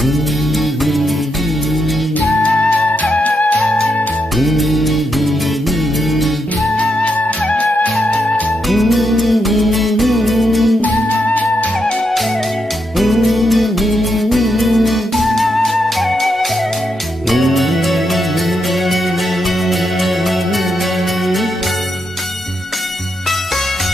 Mm-hmm. Mm-hmm.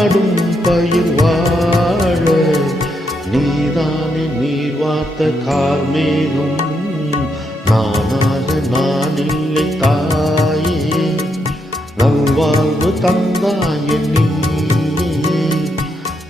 நாடும் பயிர் வாழ. நீதானே நீர் வார்த்த கார்மேகம் நானாக நான் இல்லை தாயே. நல்வாழ்வு தந்தாய நீ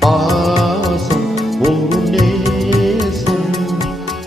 பாசம் ஒரு நேசம்.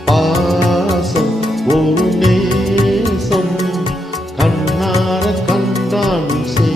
பாசம் ஒரு நேசம். கண்ணார கண்டான் சே.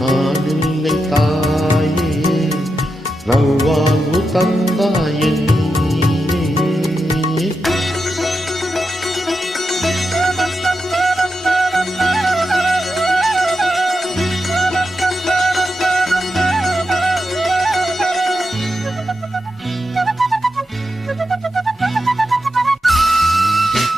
நானாக நான் இல்லை தாயே நல்வாழ்வு தந்தாய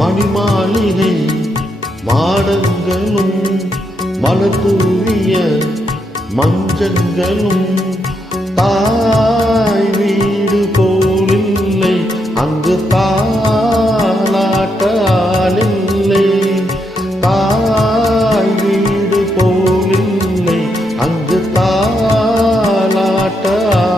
மணிமாளிகை மாடங்களும் மலத்தூரிய மஞ்சங்களும் தா